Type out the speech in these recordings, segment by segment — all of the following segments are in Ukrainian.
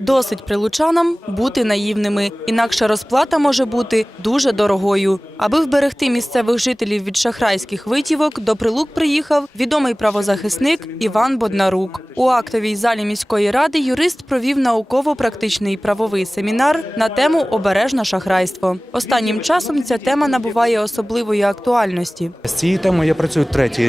Досить прилучанам бути наївними, інакше розплата може бути дуже дорогою. Аби вберегти місцевих жителів від шахрайських витівок, до прилук приїхав відомий правозахисник Іван Боднарук. У актовій залі міської ради юрист провів науково-практичний правовий семінар на тему обережне шахрайство. Останнім часом ця тема набуває особливої актуальності. З цією темою я працюю третій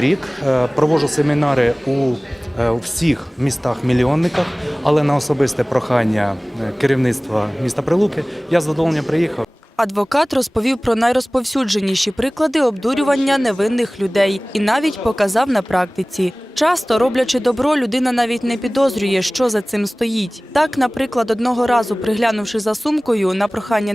рік. Е, Проводжу семінари е, у всіх містах-мільйонниках, але на особисте прохання е, керівництва міста Прилуки я з задоволенням приїхав. Адвокат розповів про найрозповсюдженіші приклади обдурювання невинних людей і навіть показав на практиці. Часто, роблячи добро, людина навіть не підозрює, що за цим стоїть. Так, наприклад, одного разу, приглянувши за сумкою на прохання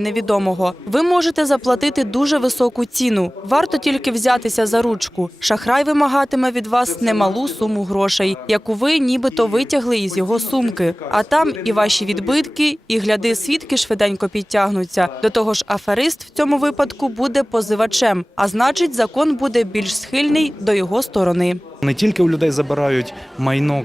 невідомого, ви можете заплатити дуже високу ціну. Варто тільки взятися за ручку. Шахрай вимагатиме від вас немалу суму грошей, яку ви нібито витягли із його сумки. А там і ваші відбитки, і гляди свідки швиденько підтягнуться. До того ж, аферист в цьому випадку буде позивачем, а значить, закон буде більш схильний до його сторони. Не тільки у людей забирають майно,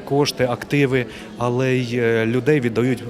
кошти, активи, але й е, людей віддають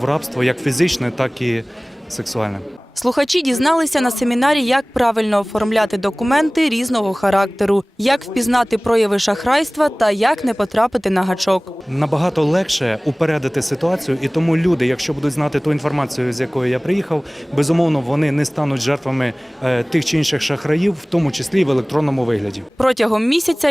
в рабство як фізичне, так і сексуальне. Слухачі дізналися на семінарі, як правильно оформляти документи різного характеру, як впізнати прояви шахрайства та як не потрапити на гачок. Набагато легше упередити ситуацію, і тому люди, якщо будуть знати ту інформацію, з якою я приїхав, безумовно вони не стануть жертвами е, тих чи інших шахраїв, в тому числі і в електронному вигляді. Протягом місяця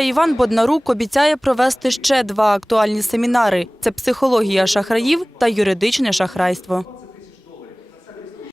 Іван Боднарук обіцяє провести ще два актуальні семінари: це психологія шахраїв та юридичне шахрайство.